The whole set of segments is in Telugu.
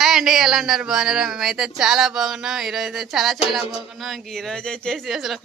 హాయ్ అండి ఎలా ఉన్నారు? బాగున్నారా? మేమైతే చాలా బాగున్నాం. ఈరోజు అయితే చాలా చాలా బాగున్నాం. ఇంక ఈ రోజు వచ్చేసి అసలు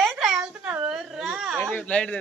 ఏంట్రా వెళ్తున్నావు? లైట్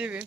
చూపి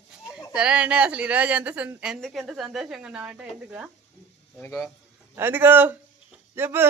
సరే అండి అసలు ఈ రోజు ఎంత ఎందుకు ఎంత సంతోషంగా ఉన్నామంటే ఎందుకు? ఎందుకో? అందుకో చెప్పు.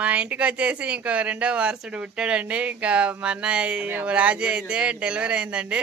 మా ఇంటికి వచ్చేసి ఇంకో రెండో వారసుడు పుట్టాడండి. ఇంకా మా అన్నయ్య రాజు అయితే డెలివరీ అయిందండి.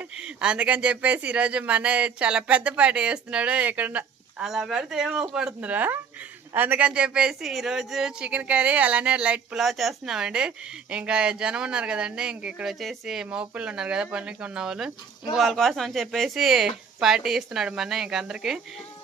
అందుకని చెప్పేసి ఈరోజు మా అన్నయ్య చాలా పెద్ద పార్టీ చేస్తున్నాడు ఇక్కడ అలా పెడితే ఏమో పడుతుందిరా అందుకని చెప్పేసి ఈరోజు చికెన్ కర్రీ అలానే లైట్ పులావ్ చేస్తున్నామండి. ఇంకా జనం ఉన్నారు కదండి ఇంక ఇక్కడ వచ్చేసి మోపిళ్ళు ఉన్నారు కదా పనులకి ఉన్న వాళ్ళు. ఇంక వాళ్ళ కోసం అని చెప్పేసి పార్టీ ఇస్తున్నాడు మన అన్నయ్య ఇంక అందరికి.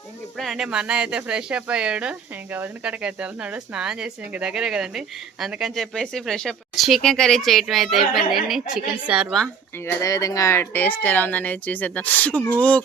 ఇంక ఇప్పుడేనండి మా అన్నయ్య అయితే ఫ్రెష్ అప్ అయ్యాడు. ఇంకా వదిన కాడికి అయితే వెళ్తున్నాడు. స్నానం చేసి ఇంక దగ్గరే కదండి. అందుకని చెప్పేసి ఫ్రెష్ అప్ చికెన్ కర్రీ చేయటం అయితే అయిపోయిందండి. చికెన్ సార్వా. ఇంకా అదేవిధంగా టేస్ట్ ఎలా ఉందనేది చూసేద్దాం.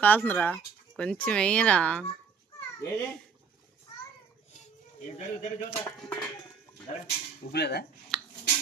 కాల్సిందిరా కొంచెం వేయరా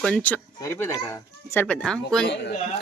కొంచెం. సరిపోద్దా కొంచెం.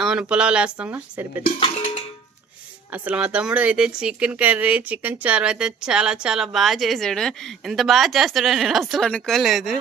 అవును పులావ్ వేస్తాంగా సరిపోద్ది అసలు మా తమ్ముడు అయితే చికెన్ కర్రీ చికెన్ చారు అయితే చాలా చాలా బాగా చేశాడు ఎంత బాగా చేస్తాడో నేను అసలు అనుకోలేదు.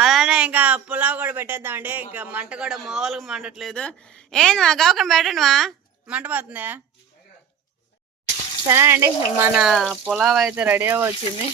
అలానే ఇంకా పులావ్ కూడా పెట్టేద్దామండి. ఇంకా మంట కూడా మామూలుగా మండట్లేదు. ఏంది మా గవకం పెట్టండి మా. మంట పోతుందా? సరేనండి మన పులావ్ అయితే రెడీ వచ్చింది.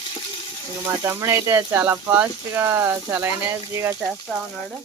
ఇంక మా తమ్ముడు అయితే చాలా ఫాస్ట్గా చాలా ఎనర్జీగా చేస్తూ ఉన్నాడు.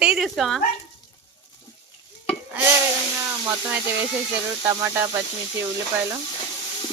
టీ తీసుకోమా? అదేవిధంగా మొత్తం అయితే వేసేసారు. టమాటా పచ్చిమిర్చి ఉల్లిపాయలు.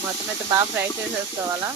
మొత్తం అయితే బాగా ఫ్రై చేసేసుకోవాలా.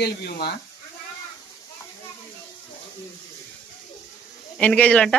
గెలిపిమా ఎన్ని కేజీలు అంట?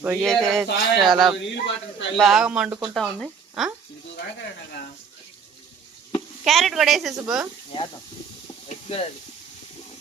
పొయ్యి అయితే చాలా బాగా మండుకుంటా ఉంది? క్యారెట్ కూడా వేసేసు.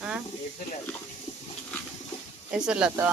ఆ? ఎసుర్లతో.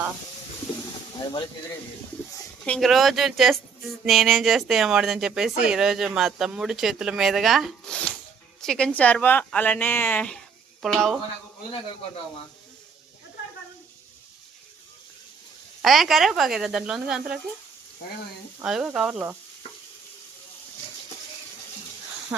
ఇంక రోజు చేస్తే నేనేం చేస్తే ఏమవుతుందని చెప్పేసి ఈరోజు మా తమ్ముడు చేతుల మీదుగా చికెన్ చార్వా అలానే పులావ్. అదే కరివేపాకు కదా దాంట్లో ఉంది అంతలోకి. అదిగో కవర్లో.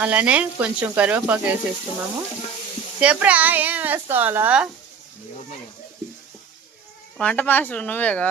అలానే కొంచెం కరివేపాకు వేసేసుకున్నాము చెప్పురా ఏం వేసుకోవాలా? వంట మాస్టర్ నువ్వేగా?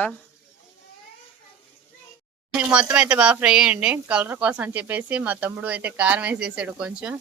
మొత్తం అయితే బాగా ఫ్రై అయ్యండి. కలర్ కోసం అని చెప్పేసి మా తమ్ముడు అయితే కారం వేసేసాడు కొంచెం.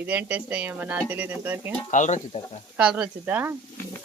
ఇదేం టేస్ట్ అయ్యామో నాకు తెలియదు ఇంతవరకు. కలర్ వచ్చింది కలర్ వచ్చిందా?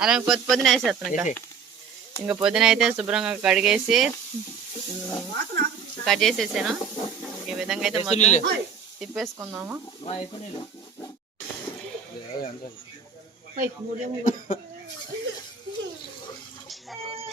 అలా కొద్ది పొద్దున వేసేస్తాను ఇంకా. పొద్దున అయితే శుభ్రంగా కడిగేసి కట్ చేసేసాను. ఈ విధంగా అయితే మొత్తం తిప్పేసుకుందాము.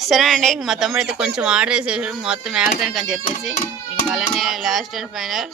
సరే అండి మా తమ్ముడు అయితే కొంచెం ఆర్డర్ చేసేసాడు మొత్తం వేగటానికి అని చెప్పేసి. ఇంకా అలానే లాస్ట్ అండ్ ఫైనల్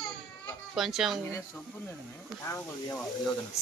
కొంచెం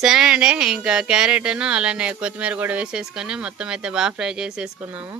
సరే అండి ఇంకా క్యారెట్ను అలానే కొత్తిమీర కూడా వేసేసుకొని మొత్తం అయితే బాగా ఫ్రై చేసేసుకుందాము.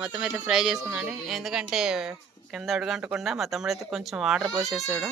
మొత్తం అయితే ఫ్రై చేసుకుందండి ఎందుకంటే కింద అడుగంటకుండా మా తమ్ముడు అయితే కొంచెం వాటర్ పోసేసాడు.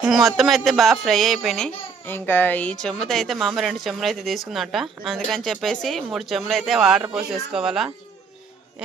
మొత్తం అయితే బాగా ఫ్రై అయిపోయినాయి. ఇంకా ఈ చెమ్ముతో అయితే మా అమ్మ రెండు చెమ్ములు అయితే తీసుకుందట. అందుకని చెప్పేసి మూడు చెమ్ములు అయితే వాటర్ పోసేసుకోవాలా.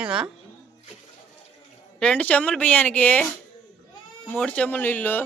ఏనా? రెండు చెమ్ములు బియ్యానికి మూడు చెమ్ములు నీళ్ళు.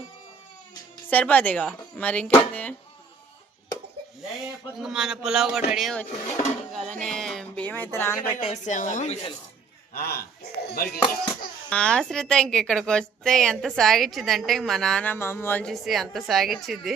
సరిపోదేగా మరి ఇంకేంది? ఇంకా మన పులావ్ కూడా రెడీ వచ్చింది. ఇంకా అలానే బియ్యం అయితే నానబెట్టేసాము. ఆశ్రిత ఇంక ఇక్కడికి వస్తే ఎంత సాగిచ్చింది అంటే మా నాన్న మా అమ్మ వాళ్ళు చూసి ఎంత సాగిచ్చింది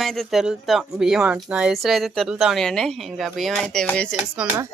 అయితే తెరులుతాం బియ్యం అంటున్నా. ఇసురు అయితే తెరులుతా అండి ఇంకా బియ్యం అయితే వేసేసుకుందాం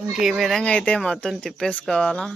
ఇంక ఈ విధంగా అయితే మొత్తం తిప్పేసుకోవాలా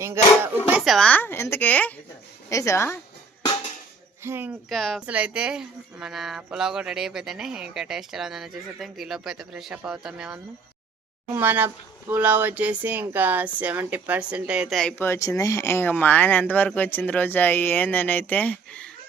ఇంకా ఉప్పు వేసావా? ఎంతకి వేసావా? ఇంకా అసలు అయితే మన పులావ్ కూడా రెడీ అయిపోతేనే ఇంకా టేస్ట్ ఎలా ఉందని చూసేద్దాం. ఇంక ఈలోపు అయితే ఫ్రెష్ అప్ అవుతాం మేము మన పులావ్ వచ్చేసి ఇంకా సెవెంటీ పర్సెంట్ అయితే అయిపోవచ్చింది. ఇంకా మా ఆయన ఎంతవరకు వచ్చింది రోజా? ఏందని అయితే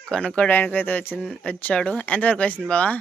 కొనుక్కోవడానికి అయితే వచ్చింది వచ్చాడు. ఎంతవరకు వచ్చింది బావా?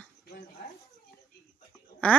ఆ?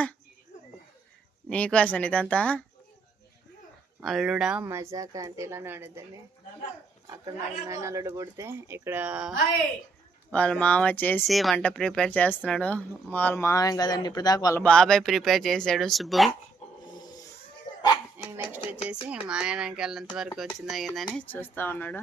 నీకోసం ఇదంతా? అల్లుడా మజాక్ అంటే ఇలానే ఉండేదండి అక్కడ నాకు నాయన అల్లుడు పుడితే ఇక్కడ వాళ్ళ మామ చేసి వంట ప్రిపేర్ చేస్తున్నాడు. వాళ్ళ మామేం కదండి ఇప్పుడు దాకా వాళ్ళ బాబాయ్ ప్రిపేర్ చేశాడు సుబ్బు. నెక్స్ట్ వచ్చేసి మా ఆయనకి వెళ్ళేంత వరకు వచ్చిందా ఏందని చూస్తా ఉన్నాడు.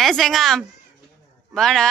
ఏ సింగం బాడా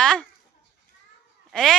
ఏ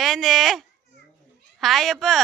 ఏంది? హాయ్ చెప్పు.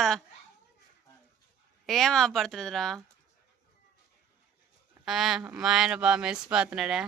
ఏం ఆపడుతుందిరా? మా ఆయన బాగా మెరిసిపోతున్నాడా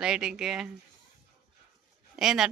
లైటింగ్కి. ఏంది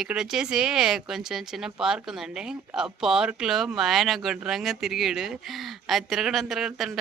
ఇక్కడ వచ్చేసి కొంచెం చిన్న పార్క్ ఉందండి. ఆ పార్క్లో మా ఆయన గుండ్రంగా తిరిగాడు. అది తిరగడం తిరగడంట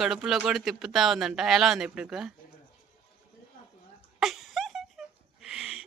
కడుపులో కూడా తిప్పుతా ఉందంట. ఎలా ఉంది ఇప్పుడు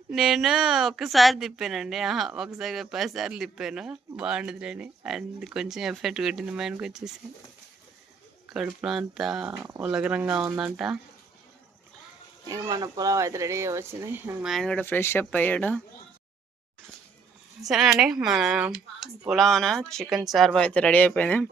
నేను ఒకసారి తిప్పానండి. ఆహా, ఒకసారి పదిసార్లు తిప్పాను. బాగుండదు అని అది కొంచెం ఎఫెక్ట్ కొట్టింది మా ఆయనకు వచ్చేసి. కడుపులో అంతా ఉలగరంగా ఉందంట. ఇంక మన పులావ్ అయితే రెడీ వచ్చింది. మా ఆయన కూడా ఫ్రెష్ అప్ అయ్యాడు. సరేనండి మన పులావ్ చికెన్ చార్వా అయితే రెడీ అయిపోయింది.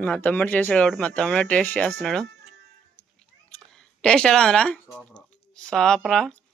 మా తమ్ముడు చేసాడు కాబట్టి మా తమ్ముడు టేస్ట్ చేస్తున్నాడు. టేస్ట్ ఎలా ఉందిరా? సూపర్?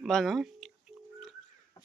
బాగుందా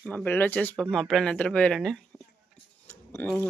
మా పిల్లలు వచ్చేసి పాపం అప్పుడే నిద్రపోయారండి.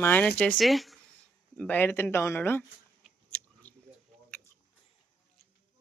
మా ఆయన వచ్చేసి బయట తింటా ఉన్నాడు.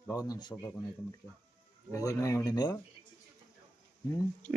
బాగుందండి సూపర్.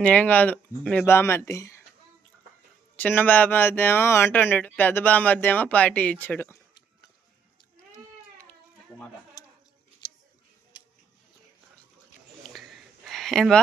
నేను కాదు మీ బామర్ది చిన్న బామర్ది ఏమో వంట వండాడు పెద్ద బామర్ది ఏమో పార్టీ ఇచ్చాడు. ఏం బా?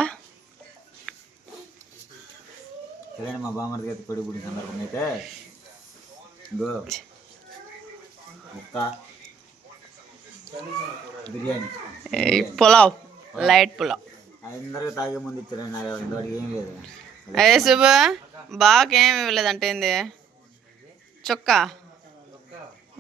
సరే మా బామ్మర్ది అయితే కొడుకు పుట్టిన సందర్భంగా అయితే గో ముక్క బిర్యానీ. పులావ్ లైట్ పులావ్. అందరూ తాగే ముందు ఇంతవరకు ఏం లేదు. అదే శుభ బాగా ఏం ఇవ్వలేదంటే ఏంది? చుక్క.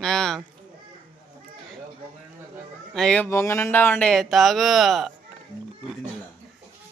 ఆ. అయ్యో బొంగ నిండా ఉండే తాగు.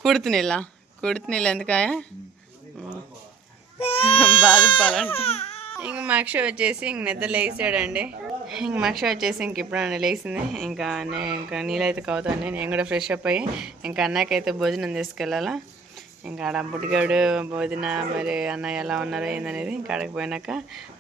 కుడుతు నీళ్ళ. కుడుతు నీళ్ళు ఎందుకాయ బాధపడాలంట. ఇంక మక్ష వచ్చేసి ఇంక నిద్ర లేచాడండి. ఇంక మక్ష వచ్చేసి ఇంక ఇప్పుడు లేచింది. ఇంకా నేను ఇంకా నీళ్ళైతే కవుతాను నేను కూడా ఫ్రెష్ అప్ అయ్యి ఇంకా అన్నకైతే భోజనం తీసుకెళ్ళాలా. ఇంకా ఆడ బుడ్డిగాడు భోజన మరి అన్న ఎలా ఉన్నారో ఏందనేది ఇంకా ఆడకి పోయినాక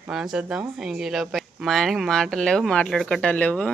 మనం చూద్దాం. ఇంక ఈలోపై మా ఆయనకి మాటలు లేవు మాట్లాడుకోవటాలు లేవు.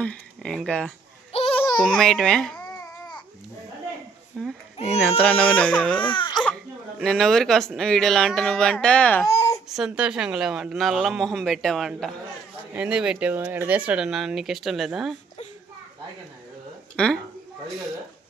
ఇంకా కుమ్మేయటమే. నేను ఎంత నవ్వు నువ్వు? నిన్న ఊరికి వస్తున్న వీడియోలో అంట నువ్వంట సంతోషంగా లేవంట నల్ల మొహం పెట్టావంట. ఎందుకు పెట్టావు? ఎడదేస్తాడు నా నీకు ఇష్టం లేదా?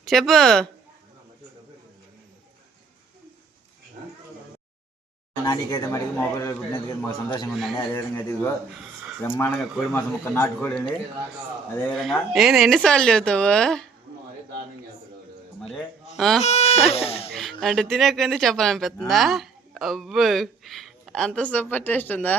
చెప్పు. నాటికైతే మరి మొబైల్ పుట్టినందుకు మాకు సంతోషంగా ఉందండి. అదేవిధంగా ఇదిగో బ్రహ్మాండంగా కోడి మాసం ముక్క నాటుకోడి అండి అదేవిధంగా ఏంది ఎన్నిసార్లు ఆ? అంటే తినేకుంది చెప్పాలనిపిస్తుందా? అబ్బో. అంత సూపర్ టేస్ట్ ఉందా?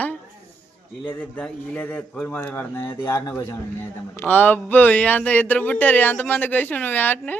అబ్బో ఎంత ఇద్దరు పుట్టారు. ఎంతమందికి వచ్చావు నువ్వు వాటిని?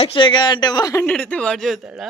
అక్షయగా అంటే అడిగితే వాడు చెబుతాడా?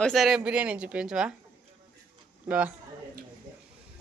ఒకసారి బిర్యానీ చూపించవా బావా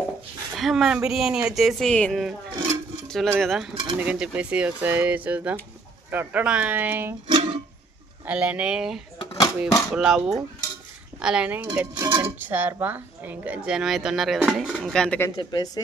మన బిర్యానీ వచ్చేసి చూడలేదు కదా? అందుకని చెప్పేసి ఒకసారి చూద్దాం. టొట్టడాయ్. అలానే పులావు. అలానే ఇంకా చికెన్ చార్బా ఇంకా జనం అయితే ఉన్నారు కదండి. ఇంకా అందుకని చెప్పేసి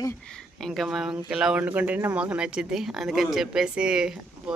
ఇంకా మేము ఇంక ఇలా వండుకుంటేనే మాకు నచ్చింది అందుకని చెప్పేసి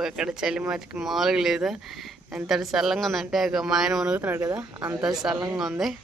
ఇక్కడ చలి మాటికి మామూలుగా లేదు. ఎంత చల్లంగా ఉందంటే ఒక మా ఆయన వణుకుతున్నాడు కదా అంత చల్లంగా ఉంది.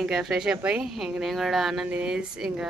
ఇంకా ఫ్రెష్ అప్ అయ్యి ఇంక నేను కూడా అన్నం తినేసి ఇంకా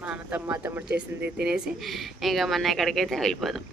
మా అన్న తమ్మ మా తమ్ముడు చేసింది తినేసి ఇంకా మన ఎక్కడికైతే వెళ్ళిపోదాం.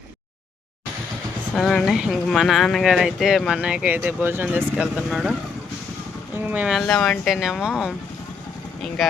సరే అండి ఇంక మా నాన్నగారు అయితే మా అన్నయ్యకి అయితే భోజనం తీసుకెళ్తున్నాడు ఇంక మేము వెళ్దాం అంటేనేమో ఇంకా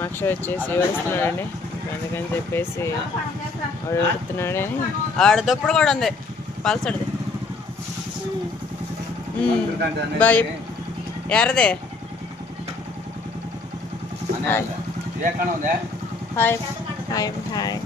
మక్ష వచ్చేసి ఏడుస్తున్నాడండి. ఇంకా అందుకని చెప్పేసి వాడు ఏడుస్తున్నాడని ఆడ దుప్పుడు కూడా ఉంది. పల్సడిది. బాయ్. ఎర్రదే. హాయ్ హాయ్ హాయ్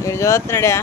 వీడు చూస్తున్నాడా?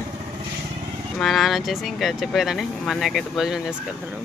మా నాన్న వచ్చేసి ఇంకా చెప్పే కదండి మా అన్నకైతే భోజనం తీసుకెళ్తాడు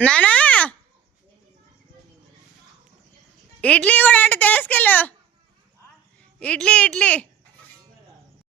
నానా! ఇడ్లీ కూడా అంటే తీసుకెళ్ళు. ఇడ్లీ ఇడ్లీ.